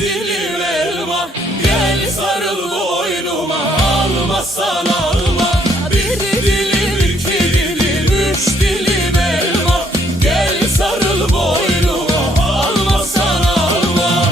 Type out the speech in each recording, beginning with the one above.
dilim elma Gel sarıl boynuma Almasan alma Bir dilim iki dilim üç dilim elma Gel sarıl boynuma Almasan alma.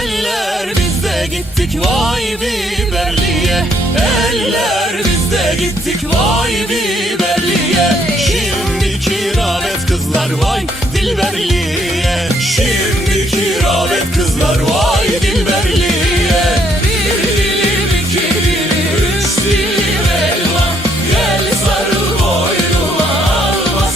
Eller bizde gittik vay biberliye Eller gittik vay biberliye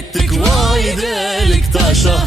gittik vay delik taşa.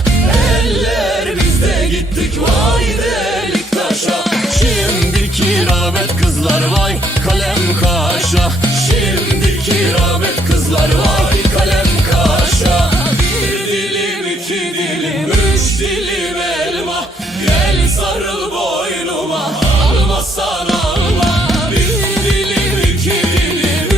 Eller bizde gittik vay delik taşa. Şimdiki rağbet kızlar vay kalem kaşa. Şimdiki rağbet kızlar vay kalem kaşa. Bir dilim iki dilim üç dilim elma. Gel sarıl boynuma alma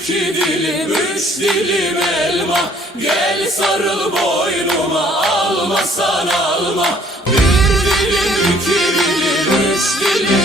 iki dilim üç dilim elma. Gel sarıl boynuma almazsan alma. Bir dilim iki dilim üç dilim